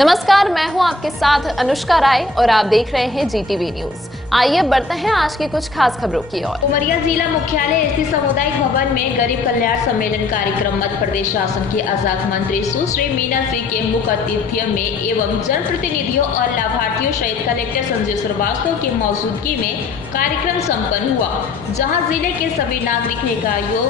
नमस्कार, मैं हूँ आपके साथ अनुष्का राय और आप देख रहे हैं जीटीवी न्यूज़ आइए बढ़ते हैं आज की कुछ खास खबरों की ओर। उमरिया जिला मुख्यालय स्थित सामुदायिक भवन में गरीब कल्याण सम्मेलन कार्यक्रम मध्य प्रदेश शासन के आज़ाद मंत्री सुश्री मीना सिंह के मुख्य आतिथ्य में एवं जनप्रतिनिधियों और लाभार्थियों सहित कलेक्टर संजय श्रीवास्तव की मौजूदगी में कार्यक्रम संपन्न हुआ, जहाँ ज़िले के सभी नागरिक निकायों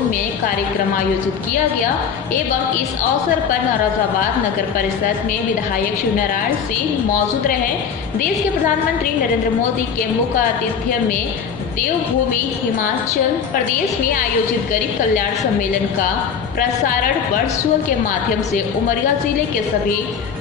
में कार्यक्रम आयोजित किया गया एवं इस अवसर पर नौरोजाबाद नगर परिषद में विधायक शिव नारायण सिंह मौजूद रहे। देश के प्रधानमंत्री नरेंद्र मोदी के मुख्य आतिथ्य में देवभूमि हिमाचल प्रदेश में आयोजित गरीब कल्याण सम्मेलन का प्रसारण वर्चुअल के माध्यम से उमरिया ज़िले के सभी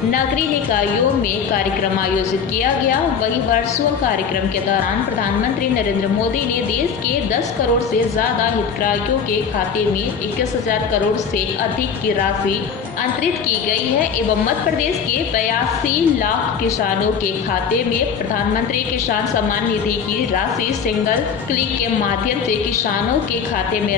नगरीय निकायों में कार्यक्रम आयोजित किया गया। वही वर्चुअल कार्यक्रम के दौरान प्रधानमंत्री नरेंद्र मोदी ने देश के 10 करोड़ से ज़्यादा हितग्राहियों के खाते में इक्कीस करोड़ से अधिक की राशि अंतरित की गई है एवं मध्य प्रदेश के बयासी लाख किसानों के खाते में प्रधानमंत्री किसान सम्मान निधि की राशि सिंगल क्लिक के माध्यम से किसानों के खाते में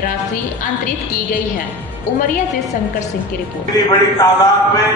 राशि अंतरित की गई है। उमरिया से शंकर सिंह की रिपोर्ट। इतनी बड़ी तादाद में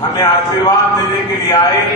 हमें आशीर्वाद देने के लिए आए।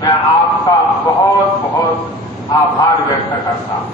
मैं आपका बहुत बहुत आभार व्यक्त करता हूँ।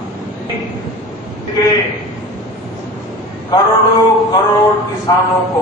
करोड़ों करोड़ किसानों को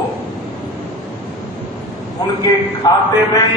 उनके खाते में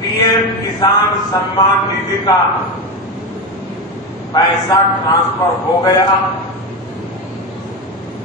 पीएम किसान सम्मान निधि का पैसा ट्रांसफ़र हो गया।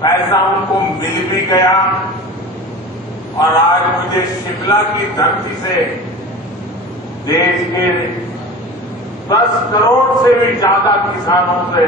पैसा उनको मिल भी गया। और आज मुझे शिमला की धरती से देश के 10 करोड़ से भी ज़्यादा किसानों से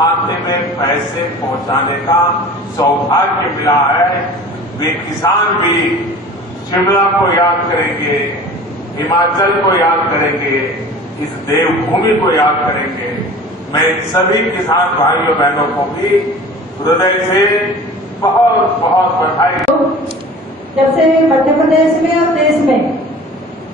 खाते में पैसे पहुँचाने का सौभाग्य मिला है। वे किसान भी शिमला को याद करेंगे, हिमाचल को याद करेंगे, इस देवभूमि को याद करेंगे। मैं सभी किसान भाइयों, बहनों को भी हृदय से बहुत बहुत बधाई जब से मध्य प्रदेश में और देश में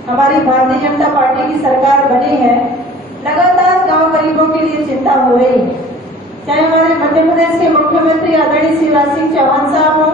हमारी भारतीय जनता पार्टी की सरकार बनी है, लगातार गाँव गरीबों के लिए चिंता हो रही है। चाहे हमारे मध्य प्रदेश के मुख्यमंत्री आदरणीय शिवराज सिंह चौहान साहब हों।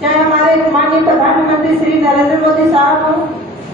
चाहे हमारे माननीय प्रधानमंत्री श्री नरेंद्र मोदी साहब हो।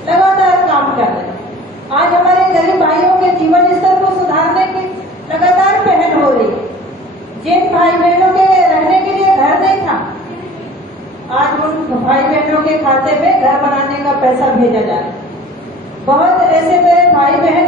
लगातार काम कर रहे हैं। आज हमारे गरीब भाइयों के जीवन स्तर को सुधारने की लगातार पहल हो रही है। जिन भाई बहनों के रहने के लिए घर नहीं था, आज उन भाई बहनों के खाते में घर बनाने का पैसा भेजा जा रहा है। बहुत ऐसे मेरे भाई बहन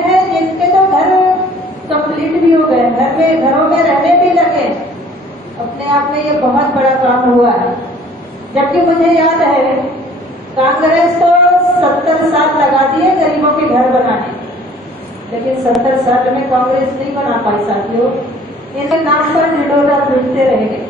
गए घर में रहने भी लगे। अपने आप में ये बहुत बड़ा काम हुआ है। जबकि मुझे याद है, कांग्रेस तो सत्तर साल लगा दिए गरीबों के घर बनाने लेकिन सत्तर साल में कांग्रेस नहीं बना पाई, साथियों। इनके नाम पर ढिढोरा पीटते रह गए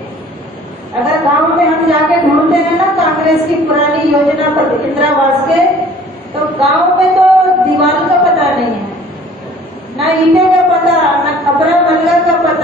अगर गाँव में हम जाके ढूंढते हैं ना कांग्रेस की पुरानी योजना पर इंदिरावास के तो गाँव में तो दीवारों का पता नहीं है। ना ईटे का पता न खबरा मलगा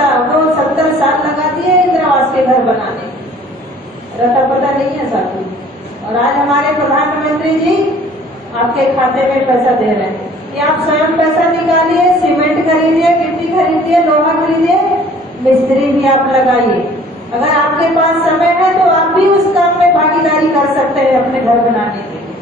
सत्तर साल लगा दिए इंदिरावास के घर बनाने। रता पता नहीं है साथी। और आज हमारे प्रधानमंत्री जी आपके खाते में पैसा दे रहे हैं। कि आप स्वयं पैसा निकालिए, सीमेंट खरीदिए गिट्टी खरीदिए, लोहा खरीदिए, मिस्त्री भी आप लगाइए। अगर आपके पास समय है तो आप भी उस काम में भागीदारी कर सकते हैं अपने घर बनाने के लिए।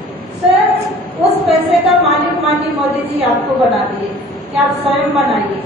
उस पैसे का मालिक मानी मोदी जी आपको बना दिए कि आप स्वयं बनाइए।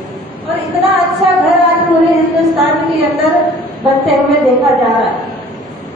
और इतना अच्छा घर आज पूरे हिंदुस्तान के अंदर बनते हुए देखा जा रहा है।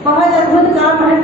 बहुत अद्भुत काम है।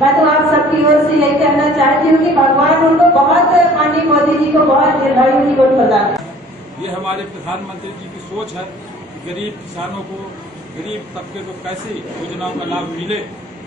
मैं तो आप सबकी ओर से यही कहना चाहती हूँ कि भगवान उनको बहुत माननीय मोदी जी को बहुत दीर्घायु जीवन प्रदान ये हमारे प्रधानमंत्री जी की सोच है गरीब किसानों को, गरीब तबके को कैसे योजनाओं का लाभ मिले।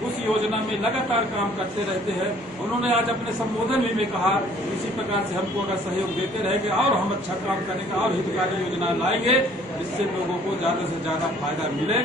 उस योजना में लगातार काम करते रहते हैं। उन्होंने आज अपने संबोधन में भी कहा, इसी प्रकार से हमको अगर सहयोग देते रहेंगे और हम अच्छा काम करेंगे और हितकारी योजना लाएँगे जिससे लोगों को ज़्यादा से ज़्यादा फ़ायदा मिले।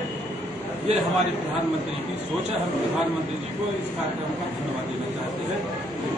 ये हमारे प्रधानमंत्री की सोच है। हम प्रधानमंत्री जी को इस कार्यक्रम का धन्यवाद देना चाहते हैं।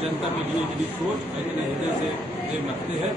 जनता के लिए इतनी सोच इतने हृदय से प्रेम रखते हैं।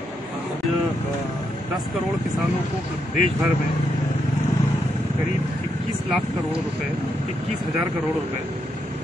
दस करोड़ किसानों को देश भर में करीब 21 लाख करोड़ रुपए 21 हज़ार करोड़ रुपए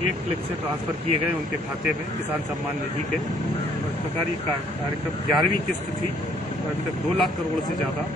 एक क्लिक से ट्रांसफ़र किए गए उनके खाते में, किसान सम्मान निधि के। और इस प्रकार ये कार्यक्रम ग्यारहवीं किस्त थी और अभी तक दो लाख करोड़ से ज़्यादा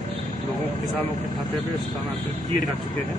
लोगों, किसानों के खाते में स्थानांतरित किए जा चुके हैं।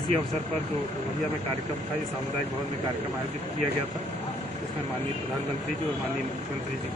इसी अवसर पर जो बलिया में कार्यक्रम था, ये सामुदायिक भवन में कार्यक्रम आयोजित किया गया था इसमें माननीय प्रधानमंत्री जी और माननीय मुख्यमंत्री जी।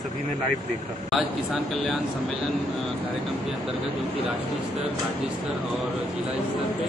सभी ने लाइव देखा। आज किसान कल्याण सम्मेलन कार्यक्रम के अंतर्गत जो कि राष्ट्रीय स्तर, राज्य स्तर और जिला स्तर पे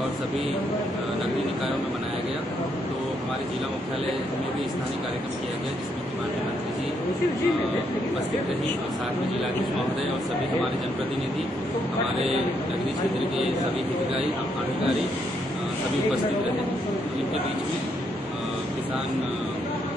और सभी नगरीय निकायों में मनाया गया। तो हमारे जिला मुख्यालय में भी स्थानीय कार्यक्रम किया गया, जिसमें कि माननीय मंत्री जी उपस्थित रही और साथ में जिलाधीश महोदय और सभी हमारे जनप्रतिनिधि, हमारे नगरीय क्षेत्र के सभी हितग्राही अधिकारी सभी उपस्थित रहे। इनके बीच में किसान अ,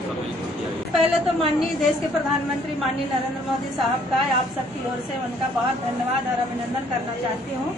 सम्मेलन किया गया पहले तो माननीय देश के प्रधानमंत्री माननीय नरेंद्र मोदी साहब का, आप सबकी ओर से उनका बहुत धन्यवाद और अभिनंदन करना चाहती हूँ।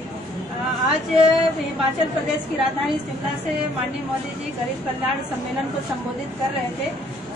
आज हिमाचल प्रदेश की राजधानी शिमला से माननीय मोदी जी गरीब कल्याण सम्मेलन को संबोधित कर रहे थे।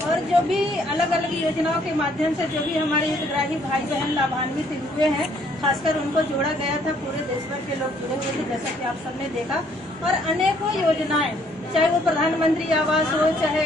और जो भी अलग अलग योजनाओं के माध्यम से जो भी हमारे हितग्राही भाई बहन लाभान्वित हुए हैं, खासकर उनको जोड़ा गया था, पूरे देश भर के लोग जुड़े हुए थे, जैसा कि आप सबने देखा। और अनेकों योजनाएँ चाहे वो प्रधानमंत्री आवास हो, चाहे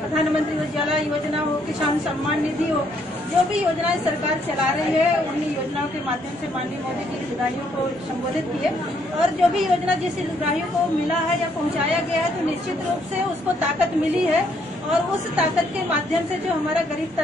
प्रधानमंत्री उज्ज्वला योजना हो, किसान सम्मान निधि हो, जो भी योजनाएँ सरकार चला रही है उन योजनाओं के माध्यम से माननीय मोदी जी हितग्राहियों को संबोधित किए। और जो भी योजना जिस हितग्राहियों को मिला है या पहुँचाया गया है तो निश्चित रूप से उसको ताकत मिली है। और उस ताकत के माध्यम से जो हमारा गरीब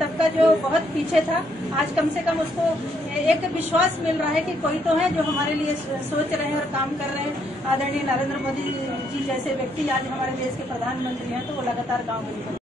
तबका जो बहुत पीछे था, आज कम से कम उसको एक विश्वास मिल रहा है कि कोई तो है जो हमारे लिए सोच रहे हैं और काम कर रहे हैं। आदरणीय नरेंद्र मोदी जी जैसे व्यक्ति आज हमारे देश के प्रधानमंत्री हैं तो वो लगातार गाँव गरीब